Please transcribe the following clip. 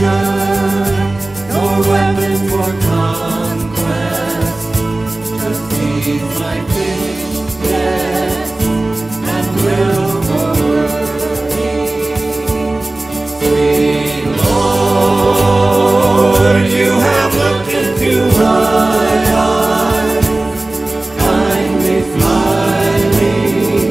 no weapon for conquest.